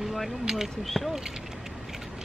Look like I'm a little short.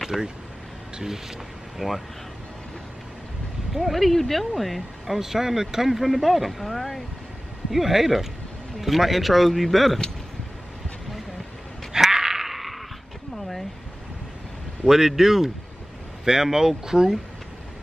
Three, two, one. What are you doing? I was trying to come from the bottom. All right. You a hater. Cause my intros be better. Okay. Ha! Come on, man. What it do? Famo crew.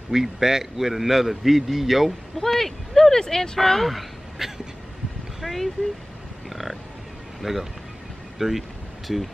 We back with another video. What? Do this intro. Ah. Crazy. Alright. Let go. Three, two,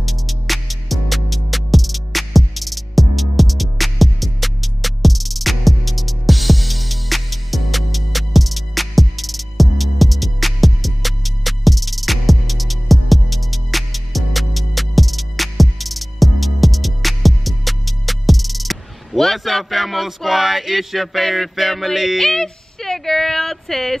Squad? It's your favorite family. It's your girl, Tess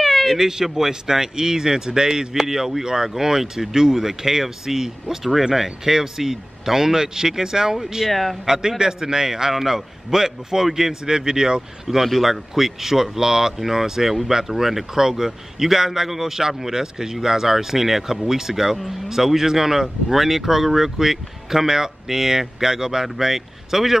And it's your boy StuntEazzy. In today's video, we are going to do the KFC, what's the real name? KFC Donut Chicken Sandwich? Yeah. I think that's the name, I don't know. But before we get into that video, we're gonna do like a quick short vlog, you know what I'm saying? We about to run to Kroger. You guys not gonna go shopping with us because you guys already seen that a couple weeks ago. Mm-hmm. So we just gonna run in Kroger real quick, come out, then gotta go by the bank. So we just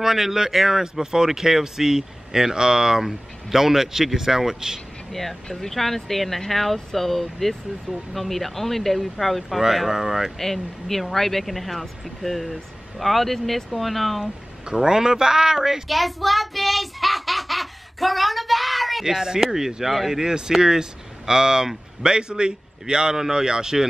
running little errands before the KFC and um, donut chicken sandwich. Yeah, because we're trying to stay in the house, so this is gonna be the only day we probably pop Right, out right, right. and getting right back in the house because all this mess going on. Coronavirus. Guess what, bitch? Coronavirus! It's serious, y'all. yeah. It is serious. Um, basically, if y'all don't know, y'all should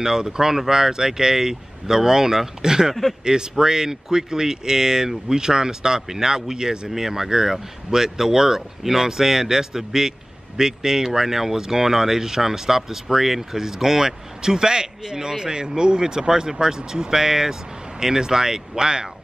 know the coronavirus, aka the Rona, is spreading quickly, and we trying to stop it. Not we as in me and my girl, but the world. You know what I'm saying? That's the big, big thing right now. What's going on? They just trying to stop the spreading because it's going too fast. Yeah, you know what I'm is. saying? It's moving to person to person too fast, and it's like, wow,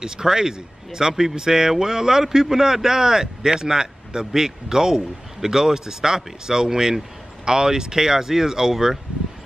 it's crazy. Yeah. Some people saying, well, a lot of people not died. That's not the big goal. The goal is to stop it. So when all this chaos is over,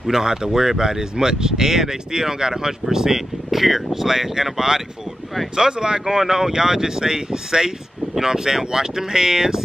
we don't have to worry about it as much. And they still don't got a 100% cure slash antibiotic for it. Right. So it's a lot going on. Y'all just stay safe. You know what I'm saying? Wash them hands.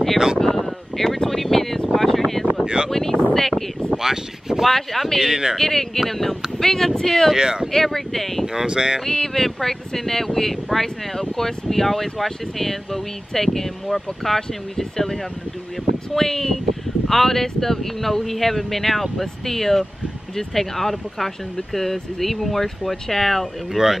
Don't- every 20 minutes, wash your hands for Yep. 20 seconds. Wash it. Wash, it. I mean, Get in there. get in, get in them fingertips, Yeah. everything. You know what I'm saying? We even practicing that with Bryson. And Of course, we always wash his hands, but we taking more precaution. We just telling him to do in between, all that stuff. Even though he haven't been out, but still, just taking all the precautions because it's even worse for a child, and we Right.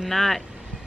cannot.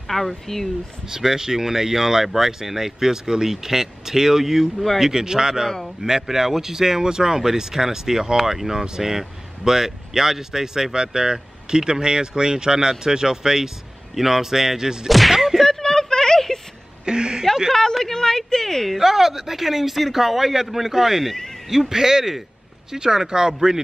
I refuse. especially when they young like Bryson, and they physically can't tell you. Right, You can try to wrong. map it out. What you saying? What's wrong? But it's kind of still hard. You know what I'm saying? But y'all just stay safe out there. Keep them hands clean. Try not to touch your face. You know what I'm saying? Just Don't touch my face. Your car looking like this. Oh, they can't even see the car. Why you got to bring the car in it? You petty. She trying to call Brittany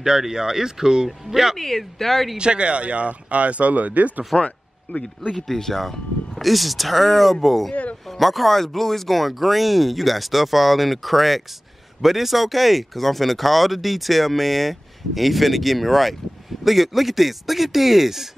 dirty, y'all. It's cool. Brittany is dirty. Check it out, y'all. All right, so look, this the front. Look at look at this, y'all. This is terrible. My car is blue. It's going green. You got stuff all in the cracks, but it's okay cause I'm finna call the detail man, and he finna get me right. Look at look at this. Look at this.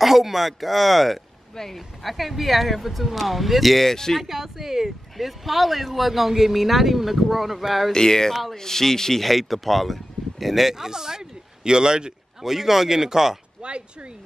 Oh my God. Baby, I can't be out here for too long. This, Yeah, she- Like y'all said, this pollen is what's gonna get me. Not even the coronavirus. Yeah, she she hate the pollen, and that I'm is- allergic. You allergic? I'm well, you allergic gonna get in the car. White trees.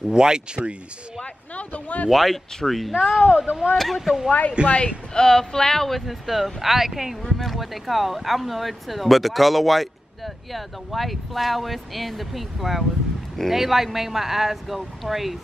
White trees. White. No, the ones. White trees. No, the ones with the white like uh flowers and stuff. I can't remember what they call. it. I'm allergic to the. But the white- color white. The, yeah, the white flowers and the pink flowers. Mm. They like make my eyes go crazy.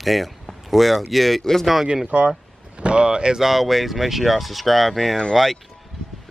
Damn. Well, yeah, let's go and get in the car. Uh, as always, make sure y'all subscribe and like.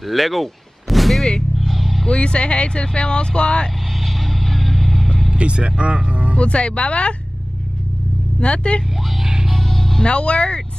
Lego. Baby, will you say hey to the Famo Squad? He said, uh-uh. We'll say bye bye. Nothing. No words.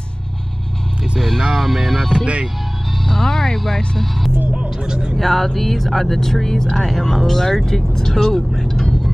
He said, nah, man, not today. All right, Bryson. Y'all, these are the trees I am allergic to.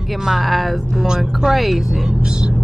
Get my eyes going crazy.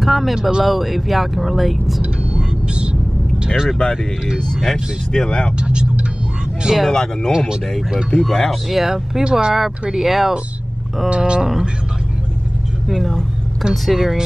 Comment below if y'all can relate. Everybody is actually still out. Yeah. look like a normal day, but people out. Yeah, people are pretty out. Um, you know, considering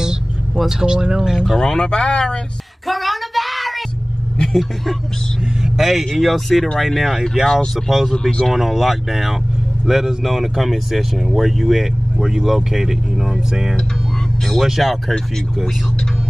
what's going on. Coronavirus. Coronavirus! Hey, in your city right now, if y'all supposedly going on lockdown, let us know in the comment section where you at, where you located, you know what I'm saying? And what's y'all curfew, cause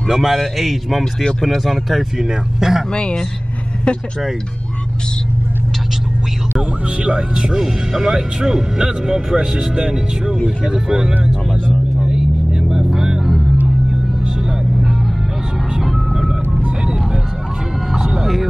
no matter the age, mama still putting us on a curfew now. Man, it's crazy. She like true. I'm like true. Nothing's more precious than the truth.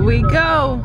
We go.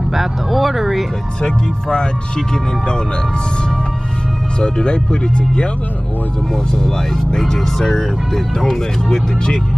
About to order it. Kentucky Fried Chicken and Donuts. So do they put it together, or is it more so like they just serve the donuts with the chicken?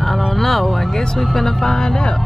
I don't know. I guess we finna find out.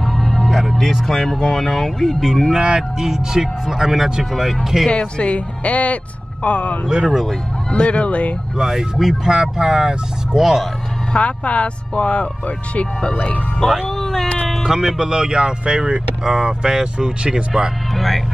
Got a disclaimer going on. We do not eat Chick. I mean not Chick Fil A. KFC. KFC at all. Literally, Literally. like we Popeye squad. Popeye Squad or Chick Fil A. Right. Only. Comment below y'all favorite uh, fast food chicken spot. Right.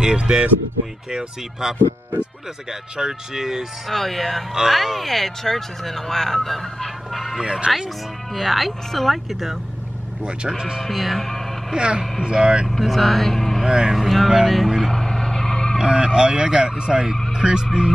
If that's between KFC, Popeyes. What else? I got Church's. Oh yeah. Uh, I ain't had Church's in a while though. Yeah, I used, yeah, I used to like it though. What Church's? Yeah. Yeah, it's alright. It's alright. I ain't really with it. Alright, oh yeah, I got it's like crispy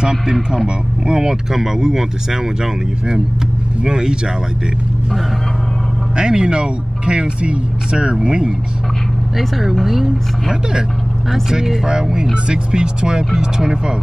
something combo. We don't want the combo, we want the sandwich only, you feel me? 'Cause we don't eat y'all like that. No. I ain't even know KFC serve wings. They serve wings. Right there. I see Kentucky it. fried wings. Six piece, 12 piece, 24.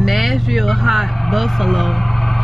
Nashville hot buffalo,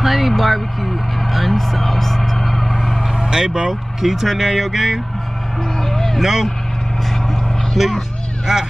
honey barbecue, and unsauced. Hey bro, can you turn down your game? No? Please? Ah.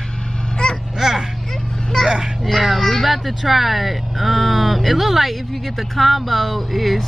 Ah. Yeah, we about to try it. Um, it look like if you get the combo is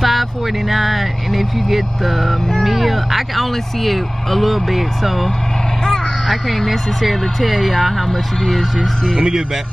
five forty nine, and if you get the meal, I can only see it a little bit, so I can't necessarily tell y'all how much it is just yet. Let me give it back.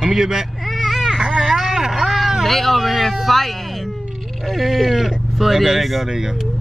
Let me give it back. They over here fighting for Okay, there you go, there you go.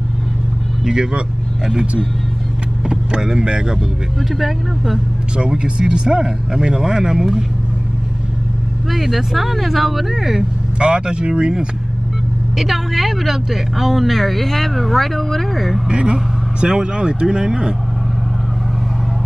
You give up? I do too. Wait, let me back up a little bit. What you backing up for? So we can see the sign. I mean, the line not moving. Wait, the sign is over there. Oh, I thought you were reading this one. It don't have it up there on there. It have it right over there. There you go. Sandwich only, three ninety nine.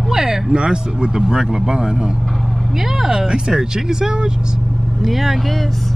Where? No, that's with the regular bun, huh? Yeah. They serve chicken sandwiches? Yeah, I guess.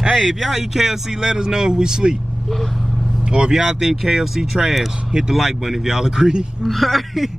Hey, if y'all eat KFC, let us know if we sleep. Or if y'all think KFC trash, hit the like button if y'all agree. Right.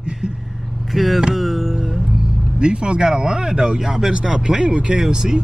Cause uh, These folks got a line though. Y'all better stop playing with KFC.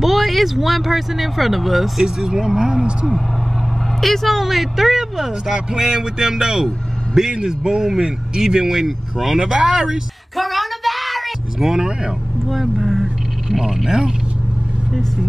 boy, it's one person in front of us. It's just one behind us too. It's only three of us. Stop playing with them though. Business booming even when coronavirus Coronavirus! is going around. Boy, bye. Come on now. Let's see.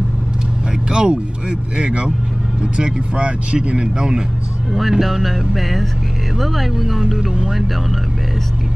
Like go. There you go. Kentucky fried chicken and donuts. One donut basket. It look like we're gonna do the one donut basket.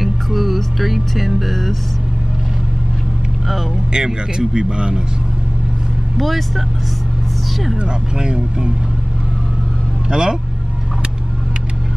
Includes three tenders. Oh. And we got can- two people behind us. Boy, stop. Shut up. Stop playing with them. Hello?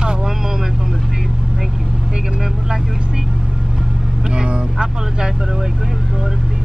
Oh, one moment from the please. Thank you. Take a member like your receipt. Okay. Uh, I apologize for the wait. Go ahead with your order, please.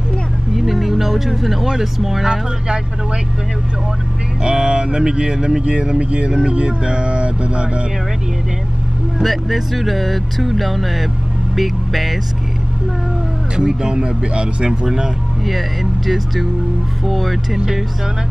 You didn't even know what you was finna order, smart I apologize for the wait. Go ahead with your order, please. Uh, let me get, let me get, let me get, let me get the, the, Alright, the, getting ready then. Let, let's do the two donut big basket. the two we can- donut, bi- uh, the 749. Yeah, and just do four tenders. Donut.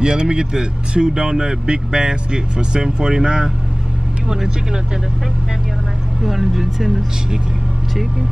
Yeah, let me get the two donut big basket for 749. You want the chicken or tender? Thank you, ma'am. You have a nice day. You want to do the tenders? Chicken. Chicken?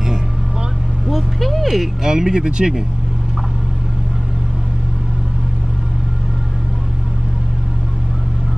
Yeah. Well, Well, pig. Uh, let me get the chicken.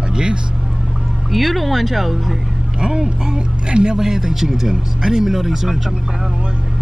I guess. You the one chose it. I don't, I don't, I never had they chicken tenders. I didn't even know they served chicken. coming back. Hold on one second.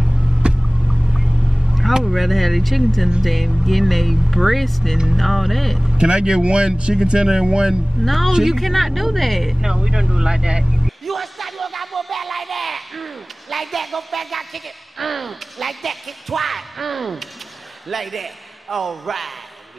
I would rather have the chicken tenders than getting a breast and all that. Can I get one chicken tender and one? No, you cannot do that. No, we don't do it like that. You a go back, got kick it. Mm. Like that, kick twice. Mm. Like that. All right,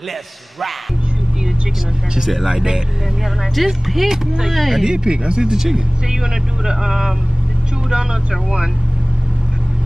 let's ride. Shoot either chicken or tender. She said like that. you, ma'am. You have a nice. Just pick one. I did pick. I said the chicken. So you wanna do the um the two donuts or one?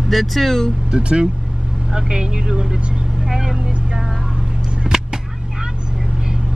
The two. The two? Okay, and you doing the two. Hey, Miss Dog.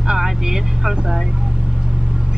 Oh, I did. I'm sorry.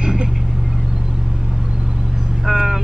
um,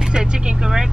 you said chicken, correct?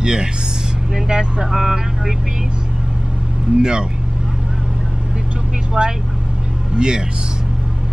Yes. Then that's the um three piece, No. the two piece white. Yes.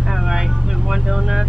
All right, with one donut.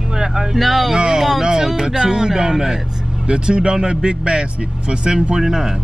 You would have already. No, No, we want no, two the two donuts. donuts. The two donut big basket for seven forty nine.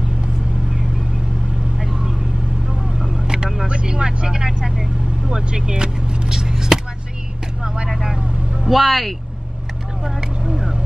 I just need. I'm not What do you want, chicken or tender? You want chicken? You want three? You want white or dark? White. That's what I just went up.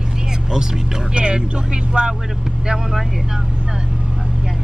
You see it? Supposed to be dark. Yeah, anyway. two piece white with a, that one right here. No, so, uh, yeah.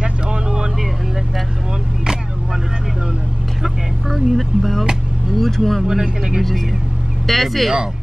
That's the only one there, unless that's the one piece. The one the two donuts. Okay. Arguing about which one What we, else can I get for just. you? That's That'd it. all.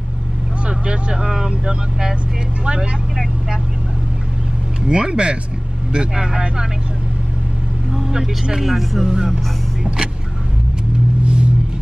So just a um donut basket. One right? basket or two baskets? One basket. The, Okay, I just want to make sure. It's gonna be seven ninety Jesus.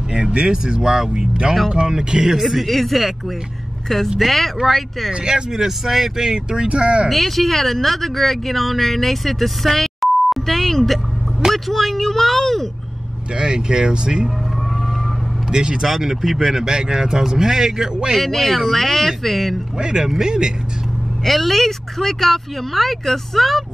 and this is why we don't, Don't- come to KFC. Exactly. Cause that right there. she asked me the same thing three times. Then she had another girl get on there and they said the same thing. Which one you want? Dang, KFC. Then she talking to people in the background, telling them, "Hey, girl, wait, and wait then a minute. laughing. Wait a minute." At least click off your mic or something.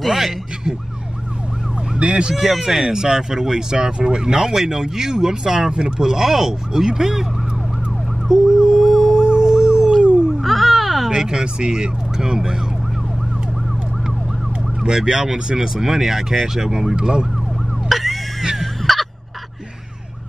Right. then she kept saying, "Sorry for the wait, sorry for the wait." No, I'm waiting on you. I'm sorry, I'm finna pull off. Oh, you paying? Ooh. They can't see it. Calm down. But if y'all want to send us some money, I cash up when we blow.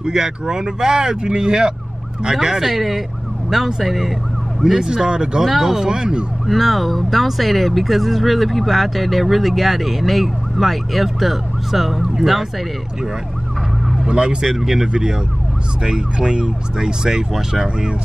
we got coronavirus. We need help. I don't got say it. that. Don't say that. We need to not- start a go no. GoFundMe. No, don't say that because there's really people out there that really got it and they like effed up. So You don't right. say that. You're right. But like we said at the beginning of the video, stay clean, stay safe, wash our hands.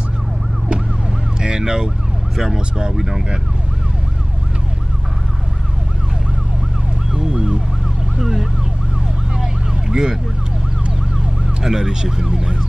And no, Famo Squad, we don't got it. Ooh, good. I know this shit finna be nice.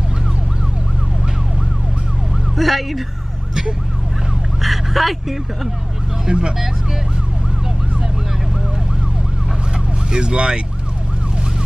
How you know? How you know? It's like, Basket. Seven ninety four. it's like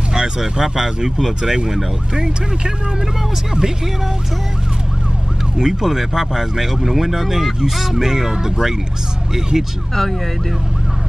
all right, so at Popeyes, when we pull up to their window, dang, turn the camera on, man. Nobody want to see our big head all the time. When you pull up at Popeyes and they open the window, then you smell the greatness. It hits you. Oh yeah, it do.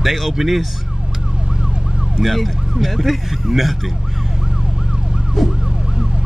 They open this, nothing, Nothing. nothing.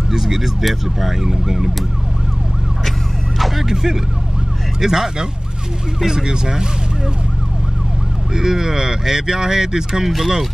This is this definitely probably ain't never going to be. I can feel it. It's hot though. That's a good sign. Yeah. Hey, if y'all had this, comment below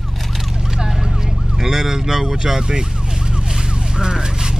and let us know what y'all think. Alright. So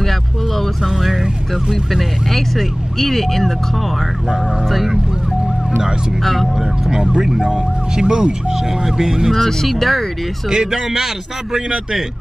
we gotta pull over somewhere because we finna actually eat it in the car. Right, right, So you can pull over. No, it's too many people Oh. over there. Come on, Brittany, no. She bougie. She don't like being next No, she dirty. So It don't matter. Stop bringing up that.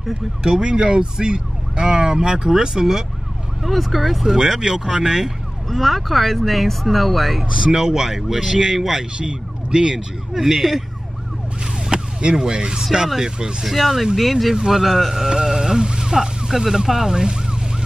Cause we can go see um how Carissa look. Who's Carissa? Whatever your car name. My car is named Snow White. Snow White. Well, she ain't white. She dingy. Nah. anyway, She stop only- that for a second. She only dingy for the uh because of the pollen.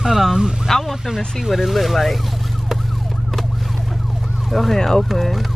Hold on. I want them to see what it look like. Go ahead, open it.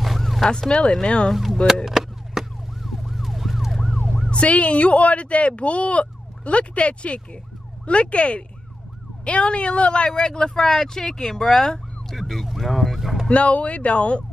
I smell it now, but see, and you ordered that bull. Look at that chicken. Look at it. It don't even look like regular fried chicken, bruh. That dude, no, it don't. No, it don't.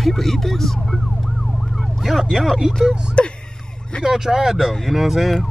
People eat this? Y'all, y'all eat this? we gonna try it though. You know what I'm saying?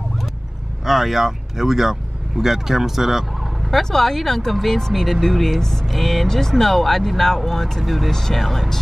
All right, y'all. Here we go. We got the camera set up. First of all, he done convinced me to do this. And just know I did not want to do this challenge.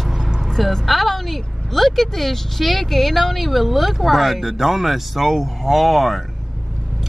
Cause I don't even look at this chicken. It don't even look right. Bruh, the donut's so hard.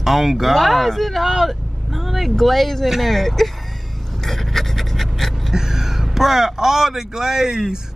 On God. Why is it all all that glaze in there? Bruh, all the glaze.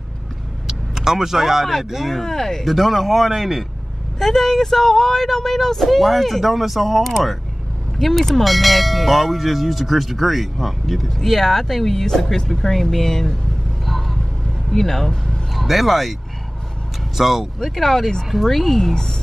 I'm gonna show Oh y'all my that at the end. God. The donut hard, ain't it? that thing is so hard, it don't make no sense. Why is the donut so hard? Give me some more napkins. Or are we just used to Krispy Kreme? Huh, get this. Yeah, I think we used to Krispy Kreme being, you know, They like, so, look at all this grease.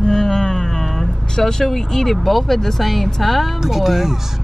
Mm. So should we eat it both at the same time, look or at this.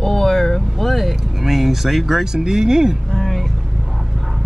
or what? I mean, save grace and dig in. All right.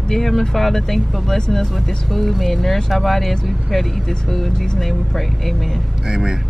Dear Heavenly Father, thank you for blessing us with this food. May it nourish our body as we prepare to eat this food. In Jesus' name we pray. Amen. Amen.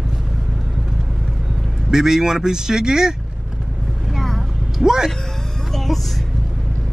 BB, you want a piece of chicken? No. What? Yes.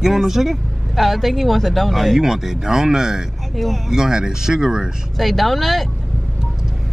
You want no chicken? Uh, I think he wants a donut. Oh, you want that donut. I You- did. You gonna have that sugar rush. Say donut?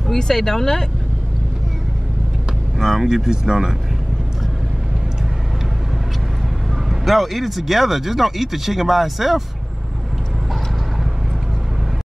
We say donut? Nah, I'm gonna get a piece of donut. No, eat it together. Just don't eat the chicken by itself.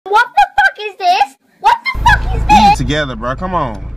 What the fuck is this? What the fuck is Eat this? it together, bro. Come on.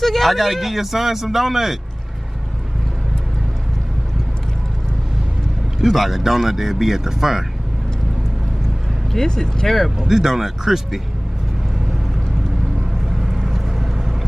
You ain't eat it together. I gotta give your son some donut. It's like a donut that'd be at the fair. This is terrible. This donut crispy.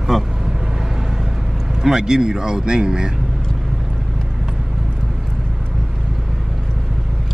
Huh. I'm not giving you the whole thing, man.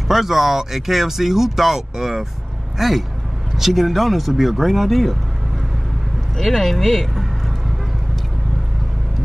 First of all, at KFC, who thought of, hey, chicken and donuts would be a great idea? It ain't it.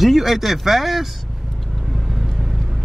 G, you ate that fast?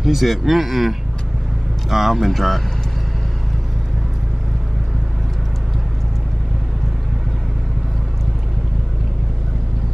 He said, mm-mm. Oh, I'm gonna try it.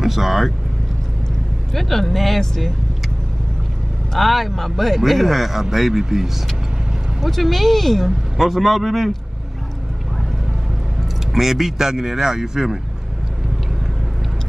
It's alright. It's so nasty. I my butt. We had a baby piece. What you mean? Want some more, BB? Man, be thugging it out, you feel me?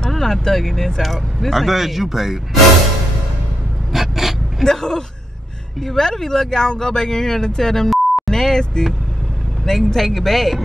I'm not thugging this out. This I'm glad it. you paid. No. You better be lucky I don't go back in here and tell them nasty. They can take it back.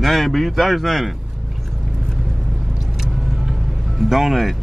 Dang, but you thirsty, ain't it? Donut.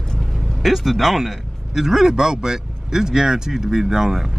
It's the donut. It's really both, but it's guaranteed to be the donut.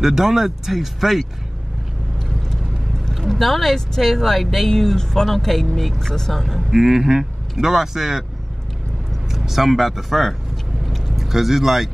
The donut tastes fake. Donuts taste like they use funnel cake mix or something. Mm-hmm. Though I said something about the fur. Cause it's like,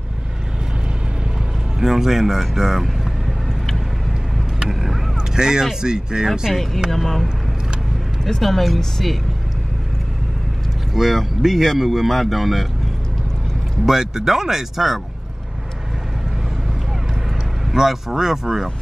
you know what I'm saying? The, the mm-mm. KFC, I KFC. can't eat no more. It's gonna make me sick. Well, be help me with my donut. But the donut is terrible. Like for real, for real.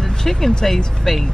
The chicken tastes fake.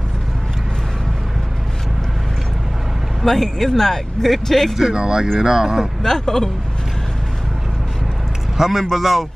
Like it's not good You just chicken. don't like it at all, huh? no. Comment below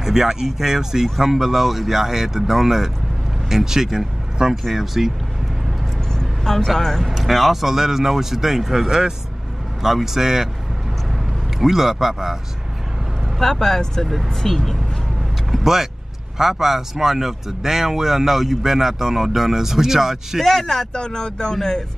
if y'all eat KFC. Comment below if y'all had the donut and chicken from KFC. I'm sorry. And also let us know what you think. Cause us, like we said, we love Popeyes. Popeyes to the T. But Popeyes smart enough to damn well know you better not throw no donuts with You y'all chicken. better not throw no donuts.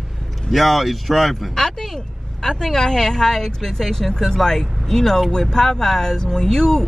Y'all is trifling. I think I think I had high expectations because like you know with Popeyes when you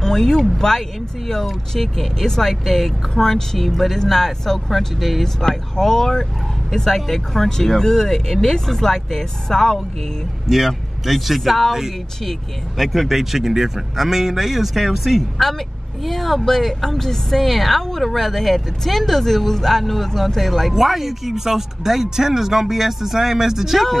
when you bite into your chicken it's like that crunchy but it's not so crunchy that it's like hard it's like that crunchy Yeah. good and this is like that soggy Yeah, they chicken. soggy They, chicken they cook their chicken different. I mean, they is KFC. I mean yeah but I'm just saying I would have rather had the tenders it was I knew it was gonna taste like Why you keep so? They tenders gonna be as the same as the chicken. no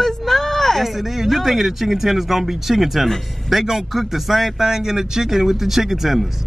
it's not Yes, it is. You No. thinking the chicken tenders gonna be chicken tenders? They gonna cook the same thing in the chicken with the chicken tenders.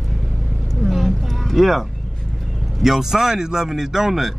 Mm. Yeah. Your son is loving his donut.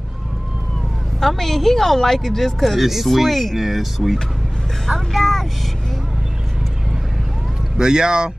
I mean he gonna like it just cause It's, it's, sweet. sweet. Yeah, it's sweet. Oh gosh. But y'all,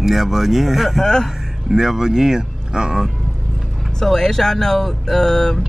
never again. Uh-uh. never again. Uh-uh. So as y'all know, um,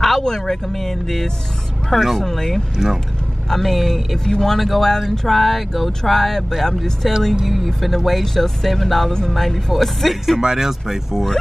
I wouldn't recommend this personally. No. no. I mean, if you want to go out and try it, go try it. But I'm just telling you, you finna waste your seven dollars and ninety four cents. Somebody else pay for it.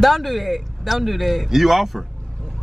Don't do that. Don't do that. You offer.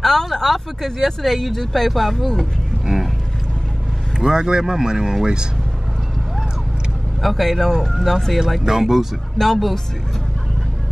I only offer because yesterday you just paid for our food. Mm. Well, I'm glad my money won't waste. Okay, don't don't say it like Don't that. boost it. Don't boost it.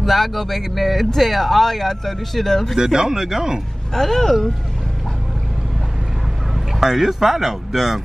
I'll go back in there and tell all y'all throw this shit up. The donut gone. I know. Hey, it's fine though. The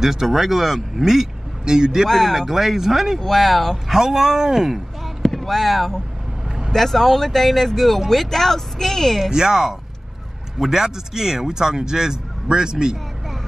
just the regular meat and you dip it in the glazed honey. Wow. How long? Wow. That's the only thing that's good. Without skin. Y'all, without the skin, we talking just breast meat.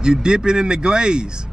You dip it in the glaze.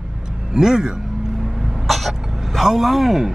Nigga, Hold on.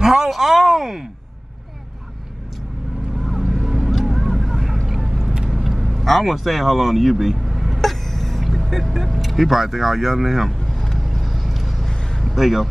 Hold on. I wasn't saying hold on to you, B. he probably think I was yelling at him. There you go.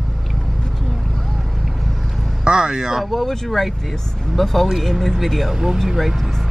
All right, y'all. what would you rate this before we end this video? What would you rate this?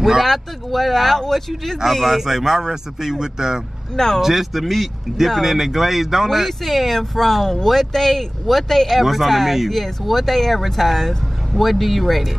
Without the without what you just I was about to say my recipe with the no. just the meat dipping No. in the glazed we donut. saying from what they what they What's on the advertise. menu? Yes, what they advertise. What do you rate it?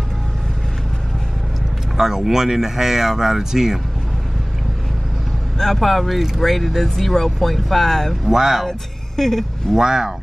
Like a one and a half out of ten. I probably rated a zero point five. Wow. Wow.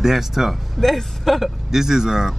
That's tough. That's tough. This is a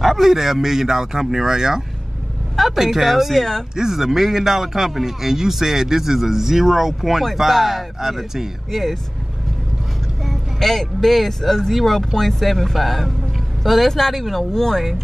I believe they're a million dollar company, right, y'all? I think so. Yeah. This is a million dollar company, and you said this is a 0.5 Point out five, of 10. Yes. At best, a 0.75. So that's not even a 1.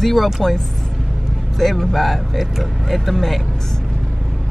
0.75 at the at the max.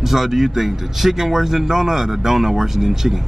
So do you think the chicken worse than donut or the donut worse than chicken?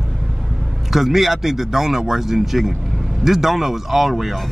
Cause me, I think the donut worse than chicken. This donut was all the way off.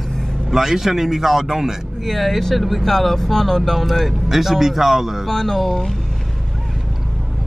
Like it shouldn't even be called donut. Yeah, it should be called a funnel donut. It should be called a funnel.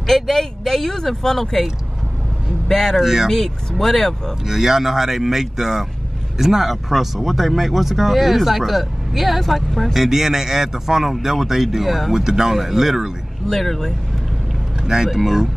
It they they using funnel cake batter Yeah. mix whatever. yeah, y'all know how they make the it's not a pretzel. What they make, what's it called? Yeah, It it's is like pretzel. a yeah, it's like a press. And then they add the funnel, that's what they do Yeah. with the donut, Yeah. literally. Literally. That ain't the move.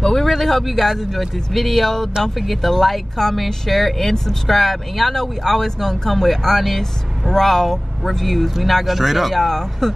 But we really hope you guys enjoyed this video. Don't forget to like, comment, share, and subscribe. And y'all know we always gonna come with honest, raw reviews. we not gonna Straight tell y'all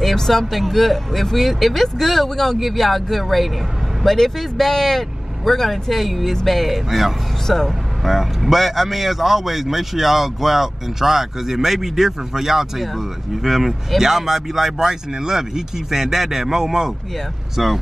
if something good. If we if it's good, we're gonna give y'all a good rating. But if it's bad, we're gonna tell you it's bad. Yeah. So Yeah. But I mean, as always, make sure y'all go out and try it because it may be different for y'all taste Yeah. buds. You feel me? Y'all might be like Bryson and love it. He keeps saying that, that, mo, mo. yeah, So,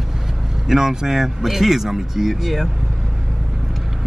you know what I'm saying? But kids gonna be kids. yeah.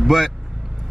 But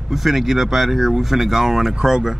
we finna get up out of here. We finna go and run a Kroger.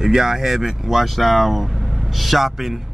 If y'all haven't watched our shopping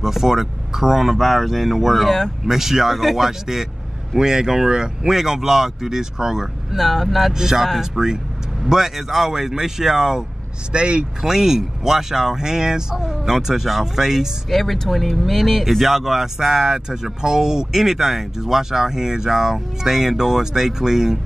before the coronavirus in the world, Yeah. make sure y'all go watch that. We ain't gonna we ain't gonna vlog through this Kroger No, not this shopping time. spree. But as always, make sure y'all stay clean. Wash y'all hands. Oh, don't touch y'all face. Every 20 minutes. If y'all go outside, touch your pole, anything, just wash y'all hands, y'all. Stay indoors, stay clean.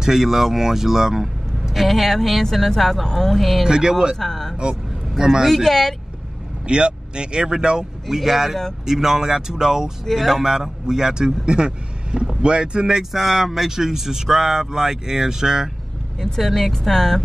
Tell your loved ones you love them. and have hand sanitizer on hand Cause at get all what? times. Oh, where mine we is? got it. Yep, And every door, we In got it. door. Even though I only got two doors, it don't matter. We got two. but until next time, make sure you subscribe, like, and share. Until next time,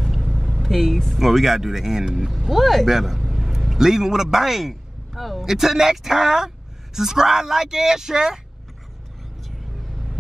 peace. Well, we gotta do the end What? better. Leaving with a bang. Oh. Until next time, subscribe, like, and share.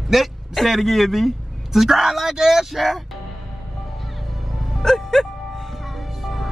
That- Say it again, V. Subscribe, like, and share.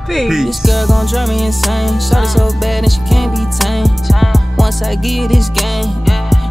Peace. Peace. This girl gon' drive me insane. Shot it so uh-huh. bad and she can't be tamed. Uh-huh. Once I give this game,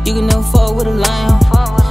you can never fuck with a lame.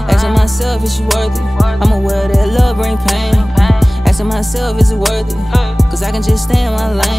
Asking myself, is she worth it? I'm aware that love bring pain. Asking myself, is it worth it? Cause I can just stay in my lane.